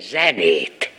zenét.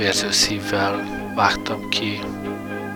Érző szívvel vágtam ki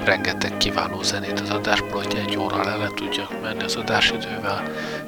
rengeteg kiváló zenét az adásból, hogy egy óra le tudjak menni az adásidővel.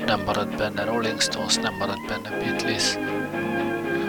Nem maradt benne Rolling Stones, nem maradt benne Beatles.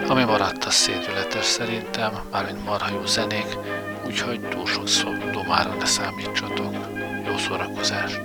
Ami maradt, az szédületes szerintem, mármint marha jó zenék, úgyhogy túl sok szó domára ne számítsatok. Jó szórakozást!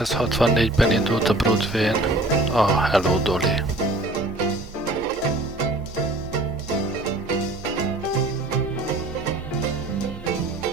1964-ben indult a Broadway-n a Hello Dolly.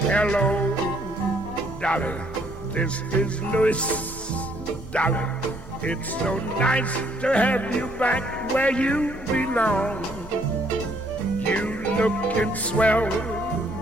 Hello, Dolly, this is Louis. Dolly, it's so nice to have you back where you belong. You looking swell,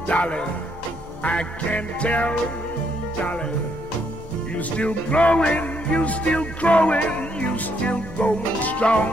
Dolly, I can tell, Dolly. Still growing, you still growing, you still going strong.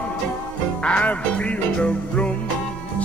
I feel the room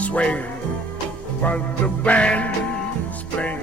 sway, but the band's playing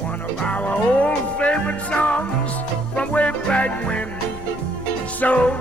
one of our old favorite songs from way back when. So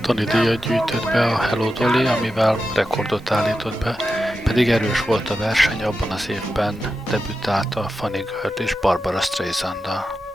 Tony díjat gyűjtött be a Hello Dolly, amivel rekordot állított be, pedig erős volt a verseny, abban az évben debütált a Funny Girl és Barbara Streisand-dal.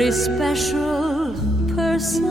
Very special person,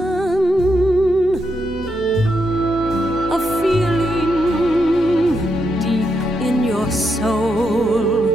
a feeling deep in your soul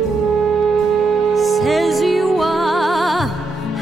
says you are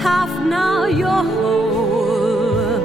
half now your whole.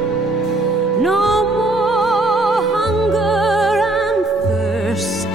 No more hunger and thirst,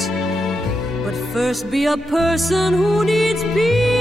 but first be a person who needs people.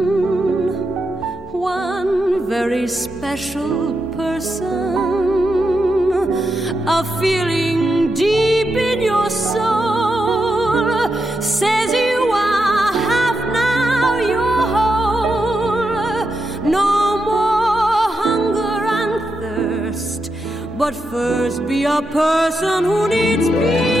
But first be a person who needs people.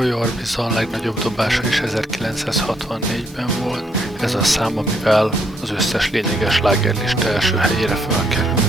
Roy Orbison legnagyobb dobása is 1964-ben volt, ez a szám, amivel az összes lényeges lágerlista első helyére felkerült.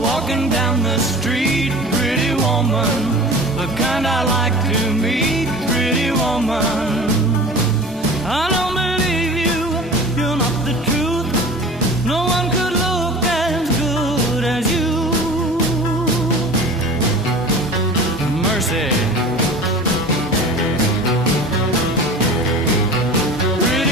Walking down the street, pretty woman, the kind I like to meet, pretty woman.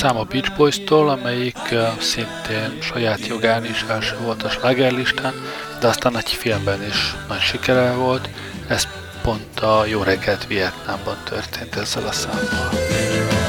Szám a Beach Boys-tól, amelyik szintén saját jogán is első volt a slágerlistán, de aztán egy filmben is nagy sikere volt. Ez pont a Jó reggelt Vietnámban történt ezzel a számmal.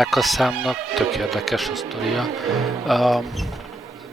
Ennek a számnak tök érdekes a sztoria.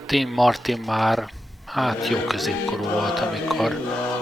Tim Martin már hát jó középkorú volt, amikor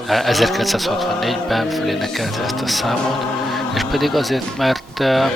eh, 1964-ben fölénekelte ezt a számot, és pedig azért, mert eh,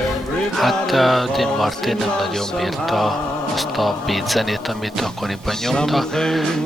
hát eh, Tim Martin nem nagyon bírta azt a beat zenét, amit akkoriban nyomta,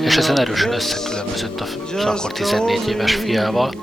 és ezen erősen összekülönbözött az akkor 14 éves fiával,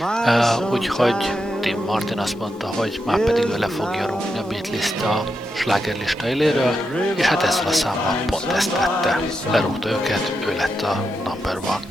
Uh, úgyhogy Tim Martin azt mondta, hogy már pedig ő le fogja rúgni a Beatles-t a slágerlista éléről, és hát ezzel a számmal pont ezt tette. Lerúgta őket, ő lett a number one.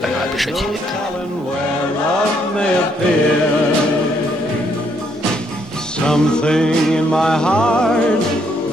Legalábbis egy hétig. Something in my heart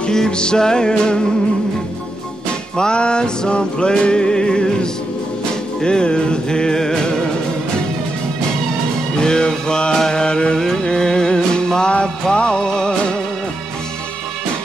keeps saying, My someplace is here. If I had it in my power,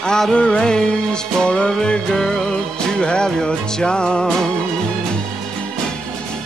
I'd arrange for every girl to have your charm.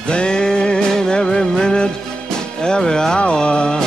Then every minute, every hour,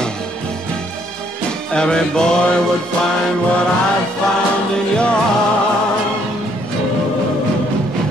every boy would find what I found in your arms.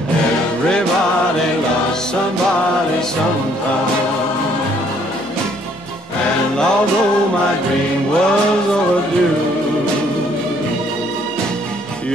Everybody loves somebody sometime. And although my dream was overdue,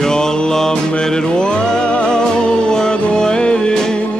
your love made it well worth waiting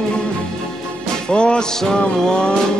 for someone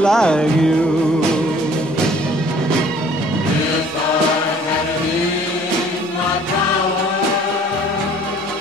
like you.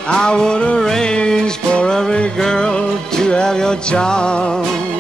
I would arrange for every girl to have your charm.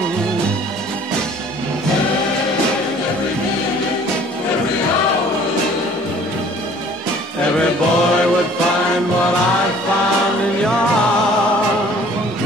what I found in your arms.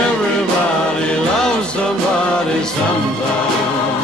Everybody loves somebody sometime.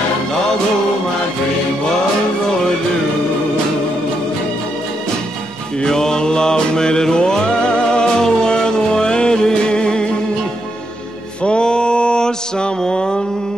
And although my dream was overdue, your love made it well worth waiting for someone.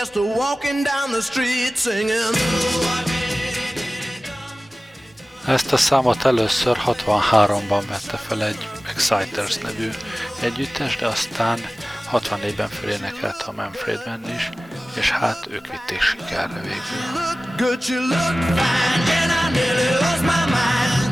Just walking down the street singing. Ezt a számot először 63-ban vette fel egy Exciters nevű együttes, de aztán 64-ben fölénekelte a Manfred Mann is, és hát ők vitték sikerre végül.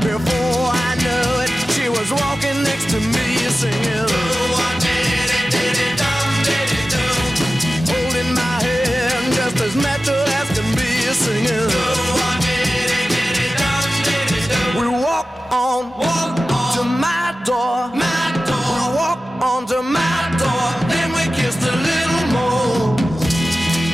Before I knew it, she was walking next to me singing.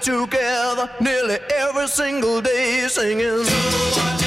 Together nearly every single day singing. Oh,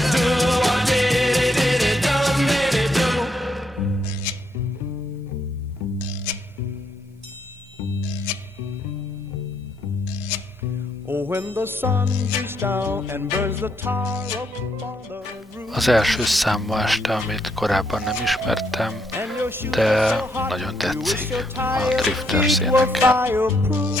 Az első szám ma este, amit korábban nem ismertem, And your shoes de are so hot, nagyon you wish tetszik your a tires Drifters feet were énekel. fireproof.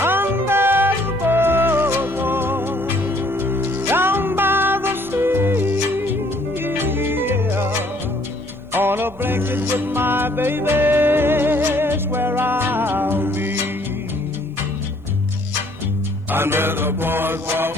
Under the boardwalk, down by the sea, yeah. On a blanket with my baby's where I'll be. Under the boardwalk,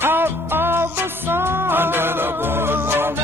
Out of the sun, under the boardwalk,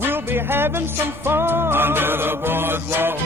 we'll be having some fun. under the boardwalk,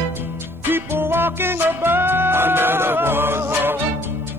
People walking above. under the boardwalk,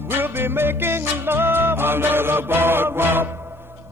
We'll be making love under the boardwalk,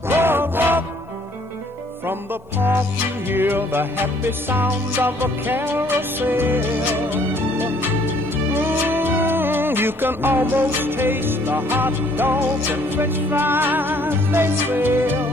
boardwalk. From the park you hear the happy sound of a carousel. You can almost taste the hot dogs and french fries they sell.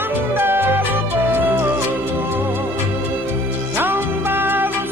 Under the boardwalk, down by the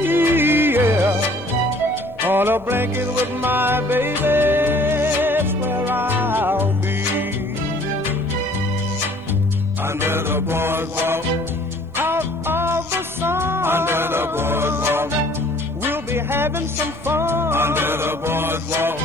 sea, yeah. On a blanket with my baby, that's where I'll be. Under the boardwalk, Out of the sun, under the boardwalk, having some fun. under the boardwalk,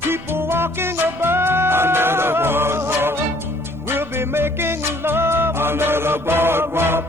People walking above, under the boardwalk, we'll be making love. Under the boardwalk,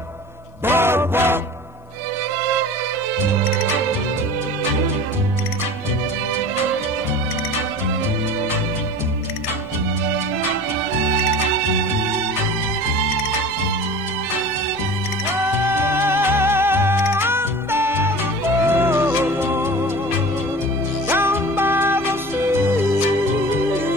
boardwalk.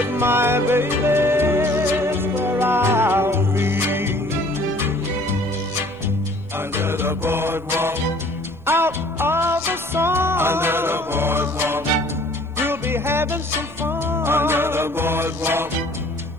With my baby, where I'll be. Under the boardwalk, Out of the sun, under the boardwalk, we'll be having some fun. under the boardwalk,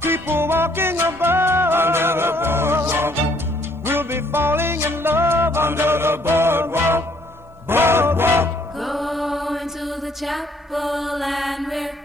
People walking above, under the boardwalk, we'll be falling in love. Under the boardwalk, boardwalk. Going to the chapel and we're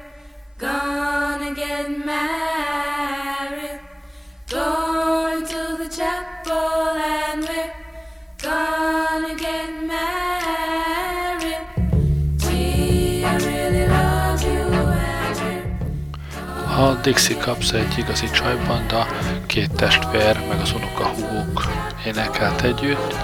A Dixie Cups egy igazi csajbanda, két testvér, meg az unoka húguk énekelt együtt,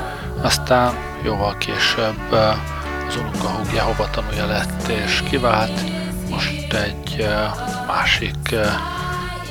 aztán jóval később eh, az unoka húgja hova tanulja lett és kivált, most egy eh, másik eh,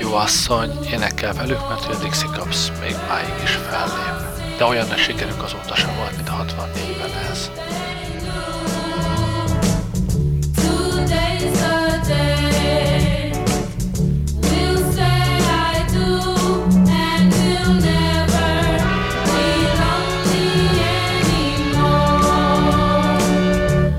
jó asszony énekel velük, mert a Dixie Cups még máig is fellép. De olyan nagy sikerük azóta sem volt, mint a 64-ben ez.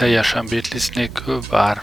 Teljesen Beatles nélkül, bár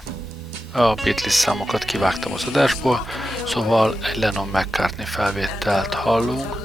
a Beatles számokat kivágtam az adásból, szóval egy Lennon McCartney felvételt hallunk,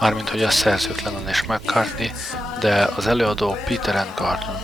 mármint hogy a szerzők Lennon és McCartney, de az előadó Peter and Gordon.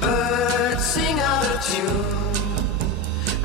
Birds sing out of tune,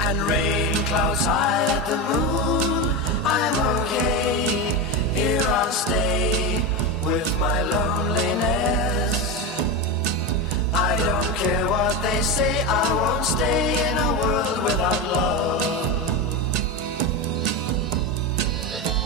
and rain clouds hide the moon. I'm okay here I'll stay with my loneliness. I don't care what they say, I won't stay in a world without love.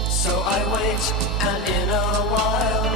So I wait, and in a while,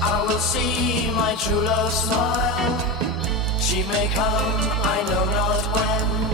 I will see my true love smile. She may come, I know not when.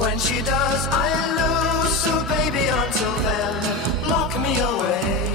When she does, I lose. So baby, until then, lock me away.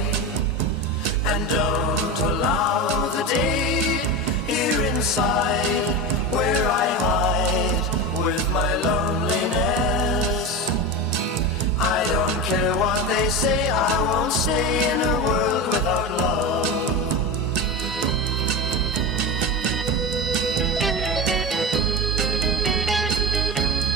And don't allow the day here inside where I hide with my loneliness. I don't care what they say, I won't stay in a world without love.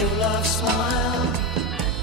True love smile.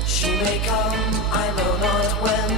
She may come, I know not when.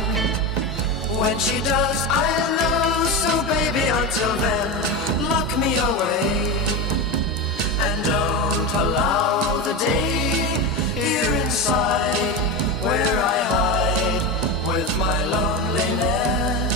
When she does, I'll know. So baby, until then, lock me away. And don't allow the day here inside where I hide with my loneliness.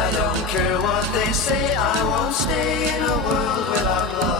I don't care what they say, I won't stay in a world without love.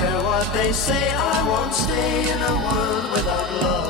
Care what they say, I won't stay in a world without love.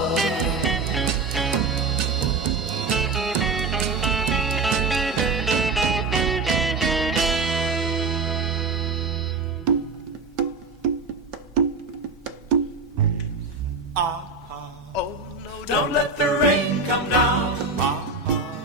Don't let the rain come down.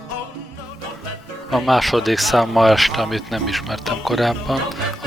Oh no, don't let the A második szám ma este, amit nem ismertem korábban,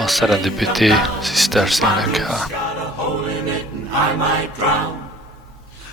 a Serendipity Singers énekel. got a hole in it and I might drown.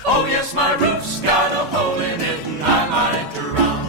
Oh yes, my roof's got a hole in it and I might drown.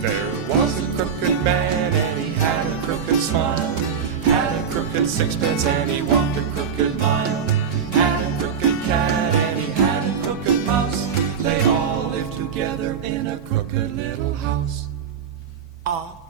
There was a crooked man and he had a crooked smile. Had a crooked sixpence and he walked a crooked mile. Had a crooked cat and he had a crooked mouse. They all lived together in a crooked little house. Oh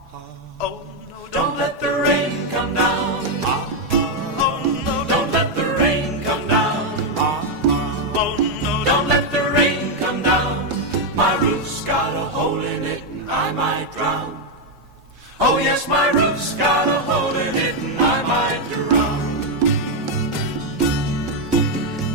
My roof's got a hole in it and I might drown.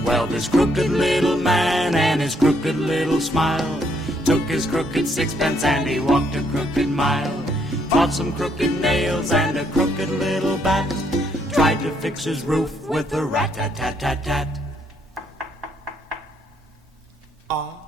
Well, this crooked little man and his crooked little smile took his crooked sixpence and he walked a crooked mile. Bought some crooked nails and a crooked little bat. Tried to fix his roof with a rat tat tat tat tat. Oh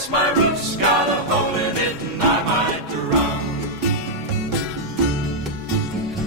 Yes, my roof's got a hole in it and I might drown.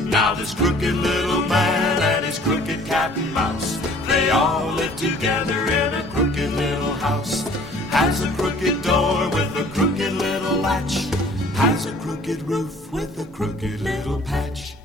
Now this crooked little man and his crooked cat and mouse, they all live together in a crooked little house. Has a crooked door with a crooked little latch. Has a crooked roof with a crooked little patch.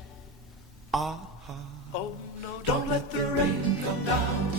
Ah, oh no, don't let the rain come down.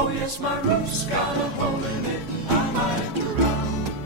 Oh yes, my roof's got a hole in it I might drown.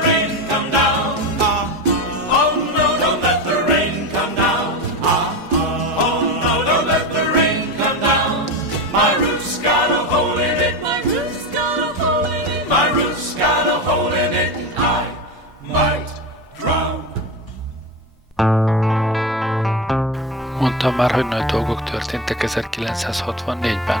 Történtek 1964-ben.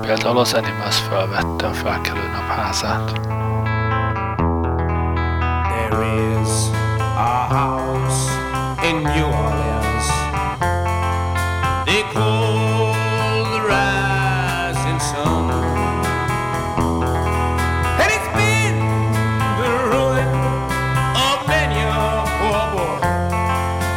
Például az Animals felvette a felkelő nap házát. There is a house in New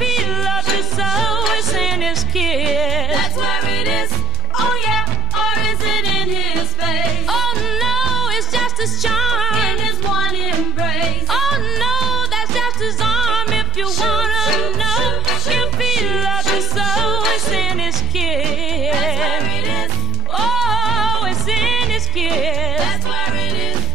He loves you so, is it in his kiss? That's where it's Oh yeah. Or is it in his kiss.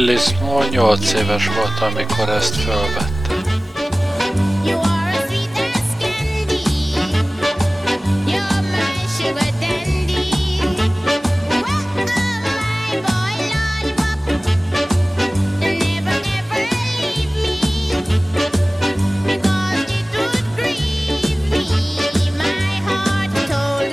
Willis 8 éves volt, amikor ezt fölvett.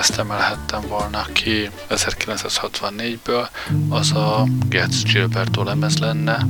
ezt emelhettem volna ki 1964-ből, az a Getz Gilberto lemez lenne,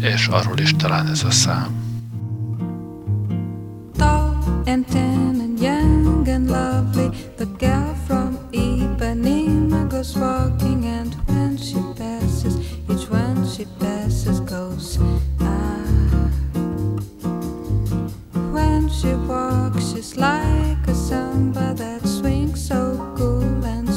és arról is talán ez a szám. Thought and then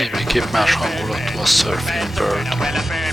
némiképp más hangulatú a Surfing Bird.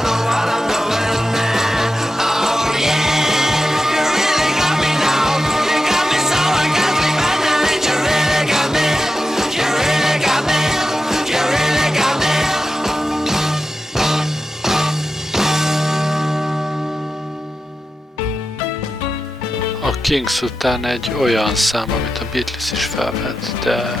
Kings után egy olyan szám, amit a Beatles is felvett, de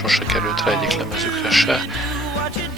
sose került rá egyik lemezükre se.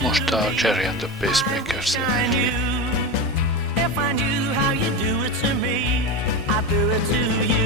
Most a Jerry and the Pacemakers zenekli. If you.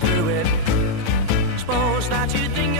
through it. Suppose that you think.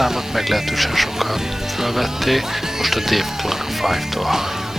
Számot meglehetősen sokan felvették, most a Dave Clark 5-től halljuk.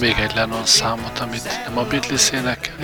Még egy Lennon számot, amit nem a Beatles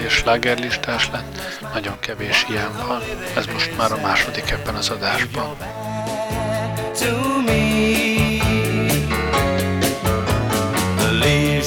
és lágerlistás lett. Nagyon kevés ilyen van. Ez most már a második ebben az adásban.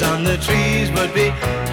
on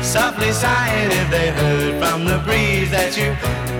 softly sighing if they heard from the breeze that you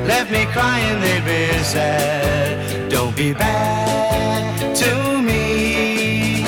left me crying. They'd be sad. Don't be bad to me.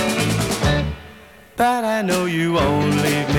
But I know you me,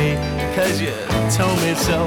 cause you told me so.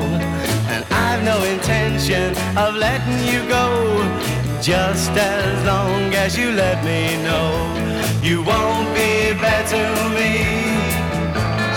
And I've no intention of letting you go. Just as long as you let me know you won't be bad to me.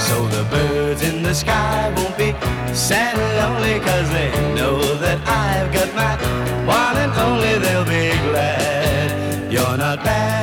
So the birds in the sky won't be sad and lonely, cause they know that I've got my one and only. They'll be glad you're not bad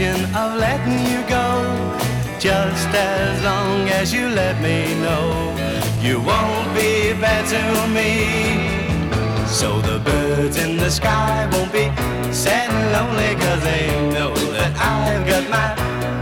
intention of letting you go. Just as long as you let me know you won't be bad to me. So the birds in the sky won't be sad and lonely, cause they know that I've got my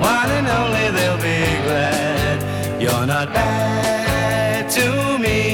one and only. They'll be glad you're not bad to me.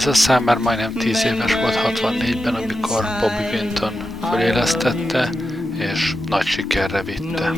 Ez a szám már majdnem 10 éves volt 64-ben, amikor Bobby Vinton fölélesztette, és nagy sikerre vitte.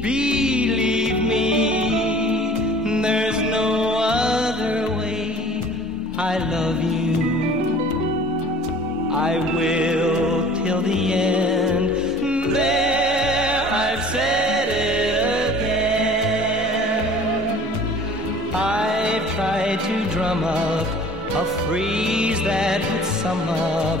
Sum up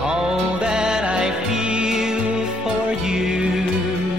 all that I feel for you.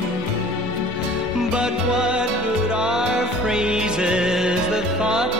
But what good are phrases? The thought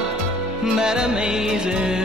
that amazes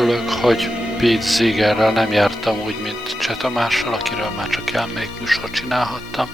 Örülök, hogy Pete Zigerrel nem jártam úgy, mint Cseh Tamással, akiről már csak elmék műsor csinálhattam.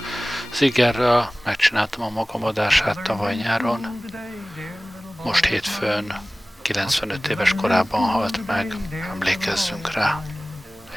Zigerrel megcsináltam a magam adását tavaly nyáron. Most hétfőn 95 éves korában halt meg, emlékezzünk rá.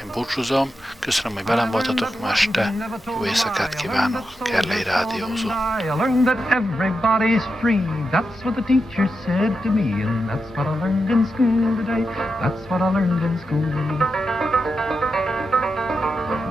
Én búcsúzom, köszönöm, hogy velem voltatok ma este, jó éjszakát kívánok, Kerlei Rádiózó.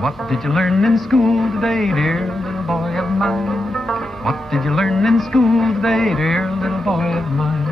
What did you learn in school today, dear little boy of mine? What did you learn in school today, dear little boy of mine?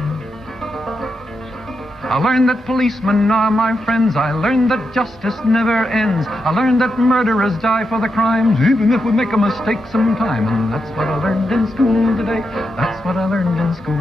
I learned that policemen are my friends. I learned that justice never ends. I learned that murderers die for the crimes, even if we make a mistake sometime. And that's what I learned in school today. That's what I learned in school.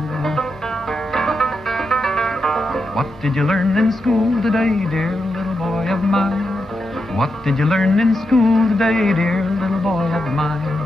What did you learn in school today, dear little boy of mine? What did you learn in school today, dear little boy of mine?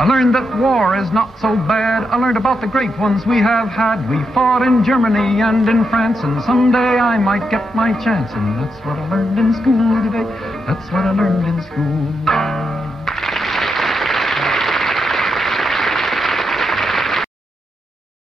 I learned that war is not so bad. I learned about the great ones we have had. We fought in Germany and in France, and someday I might get my chance. And that's what I learned in school today. That's what I learned in school.